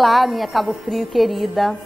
Olá, minha Cabo Frio querida.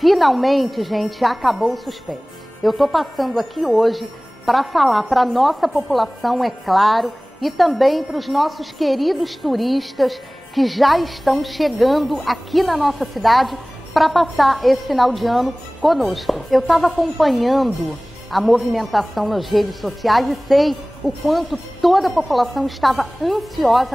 Finalmente, gente, acabou o suspense. Eu estou passando aqui hoje para falar para nossa população, é claro, e também para os nossos queridos turistas que já estão chegando aqui na nossa cidade para passar esse final de ano conosco. Eu estava acompanhando a movimentação nas redes sociais e sei o quanto toda a população estava ansiosa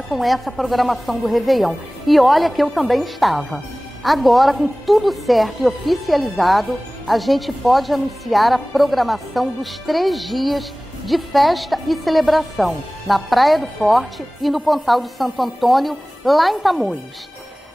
com essa programação do Réveillon. E olha que eu também estava. Agora, com tudo certo e oficializado, a gente pode anunciar a programação dos três dias de festa e celebração na Praia do Forte e no Pontal do Santo Antônio, lá em Tamoios.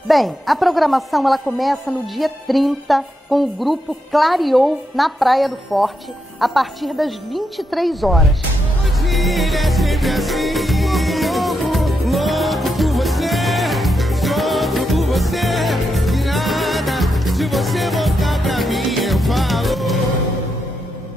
Bem, a programação ela começa no dia 30 com o grupo Clareou na Praia do Forte a partir das 23 horas.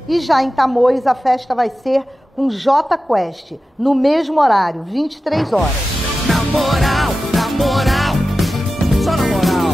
E já em Tamoios a festa vai ser com J Quest, no mesmo horário, 23 horas. Na moral, na moral, só na moral.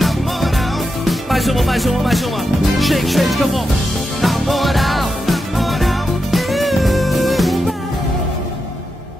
Na moral. Mais uma, mais uma, mais uma. Shake, shake, come on. Na moral, na moral.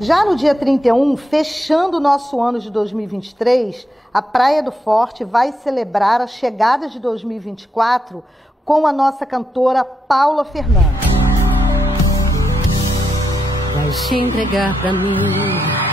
Já no dia 31, fechando o nosso ano de 2023, a Praia do Forte vai celebrar a chegada de 2024 com a nossa cantora Paula Fernandes. Vai se entregar pra mim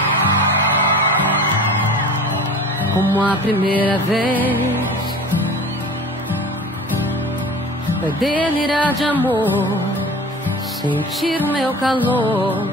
como a primeira vez. Vai delirar de amor, sentir o meu calor,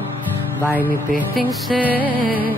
vai me pertencer.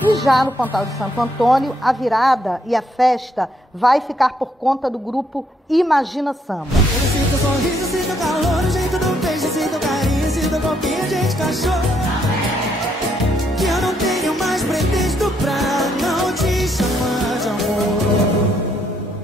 E já no Pontal de Santo Antônio, a virada e a festa vai ficar por conta do grupo Imagina Samba. Eu sinto o sorriso, sinto o calor, o jeito do beijo, sinto o carinho, sinto o copinho de cachorro.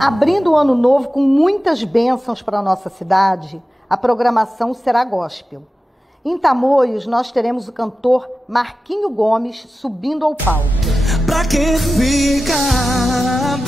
Abrindo o ano novo com muitas bênçãos para a nossa cidade, a programação será gospel. Em Tamoios, nós teremos o cantor Marquinho Gomes subindo ao palco. Pra que ficar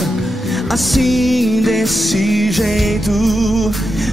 assim desse jeito?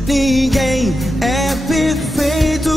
Ninguém é perfeito.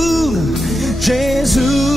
Jesus.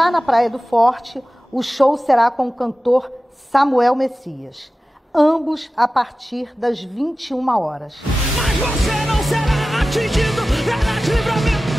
Já na Praia do Forte, o show será com o cantor Samuel Messias. Ambos a partir das 21 horas. Mas você não será atingido pela livramento.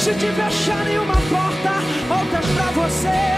Se te fecharem uma porta, outras pra você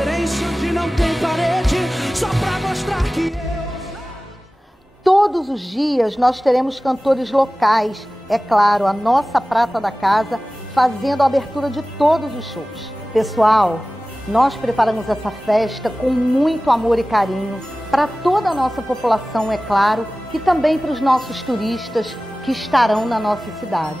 Todos os dias nós teremos cantores locais, é claro, a nossa prata da casa, fazendo a abertura de todos os shows. Pessoal, nós preparamos essa festa com muito amor e carinho para toda a nossa população, é claro, e também para os nossos turistas que estarão na nossa cidade.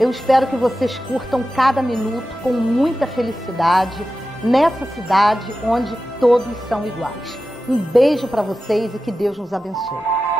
Eu espero que vocês curtam cada minuto com muita felicidade nessa cidade onde todos são iguais. Um beijo para vocês e que Deus nos abençoe.